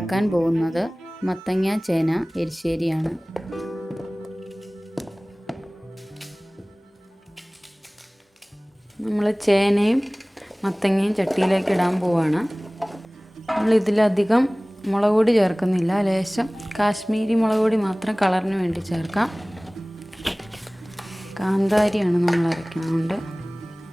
ഉണ്ടാക്കാൻ പോകുന്നത് മത്തങ്ങ ചേന എരിശ്ശേരിയാണ്. നമ്മൾ ചേനയും മത്തങ്ങയും ചട്ടിയിലേക്ക് ഇടാൻ പോവാണ്. നമ്മൾ ഇതിലധികം മുളക് പൊടി ചേർക്കുന്നില്ല. ലേശം കാശ്മീരി മുളക് പൊടി മാത്രം കളറിന് വേണ്ടി ചേർക്കാം. കാന്താരിയാണ് നമ്മൾ അരയ്ക്കുന്നത്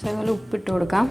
ശകലം ഉപ്പിട്ട് കൊടുക്കാം.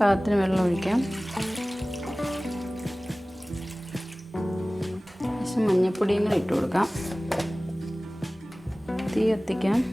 പാകത്തിന് വെള്ളം ഒഴിക്കാം. ശേഷം മഞ്ഞൾപ്പൊടിയും കൂടെ ഇട്ട് കൊടുക്കാം. തീ കത്തിക്കാം.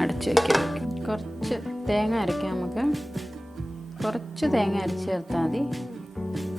അടച്ചു വയ്ക്കാം കുറച്ച് തേങ്ങ അരയ്ക്കാം നമുക്ക്. കുറച്ച് തേങ്ങ അരച്ച് ചേർത്താൽ മതി.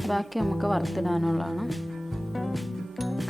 ബാക്കി നമുക്ക് വറുത്തിടാനുള്ളതാണ്.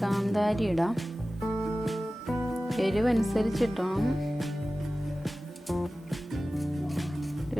കാന്താരി ഇടാം. എരിവനുസരിച്ചിട്ടണം.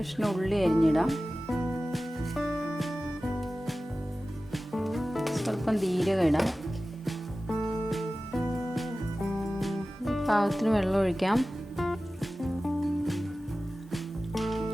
കഷ്ണം ഉള്ളി അരിഞ്ഞിടാം. സ്വല്പം ജീരകം ഇടാം. പാകത്തിന് വെള്ളം ഒഴിക്കാം.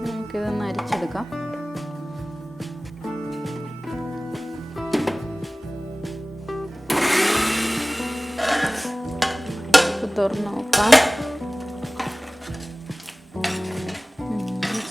നമുക്കിതൊന്ന് അരിച്ചെടുക്കാം. തുറന്ന് നോക്കാം.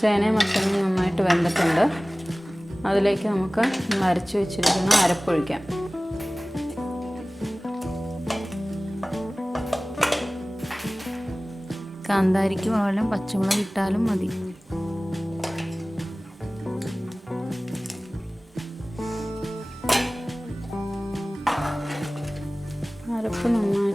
ചേനയും മത്തങ്ങയും നന്നായിട്ട് വെന്തിട്ടുണ്ട്. അതിലേക്ക് നമുക്ക് അരച്ചു വെച്ചിരിക്കുന്ന അരപ്പൊഴിക്കാം. കാന്താരിക്ക് പോലും പച്ചമുളക് ഇട്ടാലും മതി.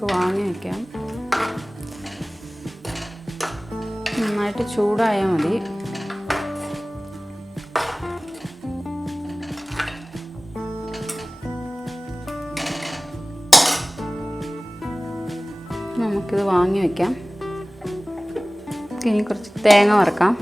നമുക്ക് വാങ്ങി വയ്ക്കാം നന്നായിട്ട് ചൂടായാൽ മതി. നമുക്കിത് വാങ്ങി വയ്ക്കാം ഇനി കുറച്ച് തേങ്ങ വറക്കാം.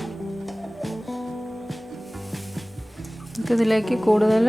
നമുക്കിതിലേക്ക് കൂടുതൽ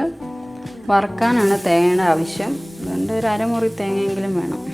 വറക്കാനാണ് തേങ്ങയുടെ ആവശ്യം. അതുകൊണ്ട് ഒരു അരമുറി തേങ്ങയെങ്കിലും വേണം.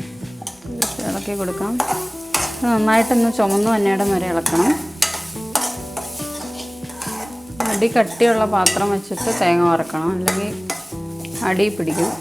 ഇളക്കി കൊടുക്കാം. നന്നായിട്ടൊന്ന് ചുമന്ന് വന്നേടം വരെ ഇളക്കണം. അടി കട്ടിയുള്ള പാത്രം വെച്ചിട്ട് തേങ്ങ വറക്കണം. അല്ലെങ്കിൽ അടി പിടിക്കും.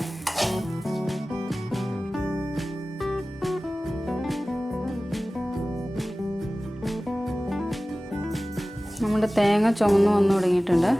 നമ്മുടെ തേങ്ങ ചുമന്ന് വന്നു തുടങ്ങിയിട്ടുണ്ട്.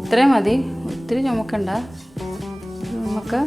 ഇത്രയും മതി. ഒത്തിരി ചുമക്കണ്ട. നമുക്ക്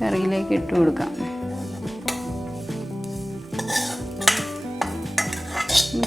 കറിയിലേക്ക് ഇട്ട് കൊടുക്കാം.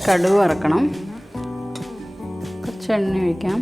കടുക് വറക്കണം. കുറച്ച് എണ്ണ ഒഴിക്കാം.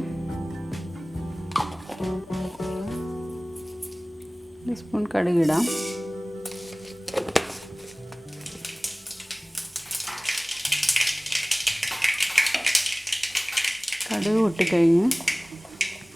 ഒരു സ്പൂൺ ഇടാം. കടുക് പൊട്ടിക്കഴിഞ്ഞ്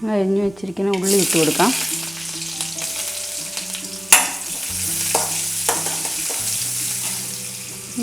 അരിഞ്ഞു വെച്ചിരിക്കുന്ന ഉള്ളി ഇട്ട് കൊടുക്കാം.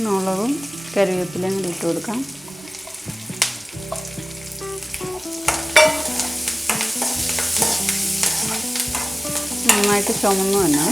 മുളകും കറിവേപ്പിലയും കൂടി ഇട്ട് കൊടുക്കാം. നന്നായിട്ട് ചുമന്നു തന്നെ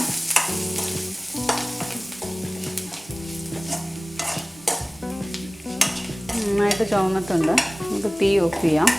നന്നായിട്ട് ചുവന്നിട്ടുണ്ട് നമുക്ക് തീ ഓഫ് ചെയ്യാം.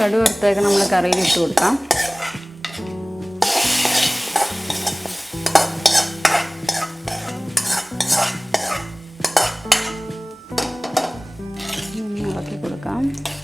കടുക് നമ്മൾ കറിയിൽ ഇട്ട് കൊടുക്കാം. കൊടുക്കാം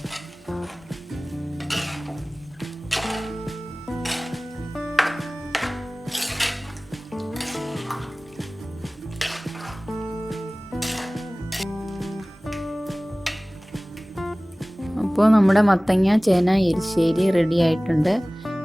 അപ്പോൾ നമ്മുടെ മത്തങ്ങ ചേന എരിശ്ശേരി റെഡി ആയിട്ടുണ്ട്.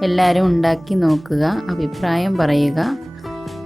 എല്ലാവരും ഉണ്ടാക്കി നോക്കുക അഭിപ്രായം പറയുക.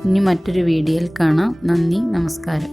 ഇനി മറ്റൊരു വീഡിയോയിൽ കാണാം. നന്ദി നമസ്കാരം.